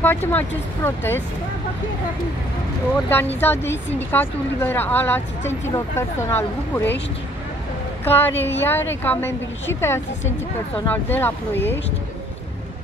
facem acest protest organizat de Sindicatul Liberal al Asistenților Personal București, care are ca membri și pe asistenții personal de la Ploiești,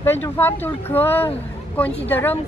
pentru faptul că considerăm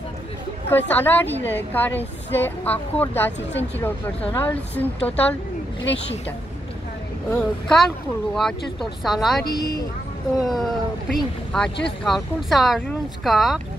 că salariile care se acordă asistenților personal sunt total greșite. Uh, calculul acestor salarii, uh, prin acest calcul s-a ajuns ca uh,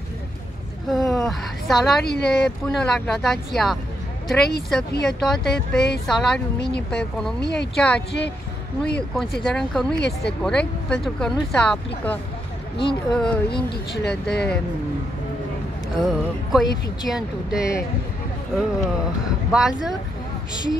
salariile până la gradația 3 să fie toate pe salariul minim pe economie, ceea ce nu considerăm că nu este corect pentru că nu se aplică indicile de coeficientul de bază și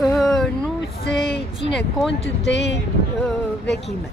uh, nu se ține cont de uh, vechime.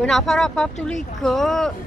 În afara faptului că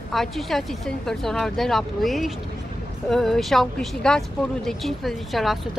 acești asistenți personali de la Ploiești uh, și-au câștigat sporul de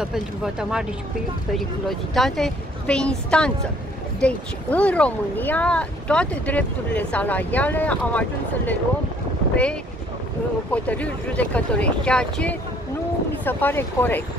15% pentru vătămare și periculozitate pe instanță. Deci, în România, toate drepturile salariale am ajuns să le luăm pe uh, hotărâri judecătorești, ceea ce nu mi se pare corect.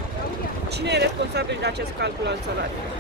Cine e responsabil de acest calcul al salariului?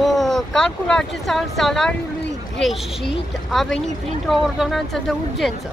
Uh, calculul acesta al salariului greșit a venit printr-o ordonanță de urgență.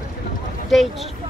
Deci, uh,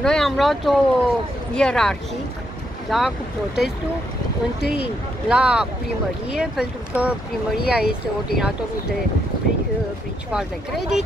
noi am luat-o ierarhic, da, cu protestul, întâi la primărie, pentru că primăria este ordinatorul de uh, principal de credit,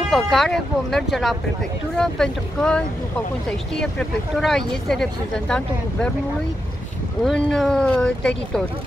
după care vom merge la prefectură, pentru că, după cum se știe, prefectura este reprezentantul guvernului în uh, teritoriu.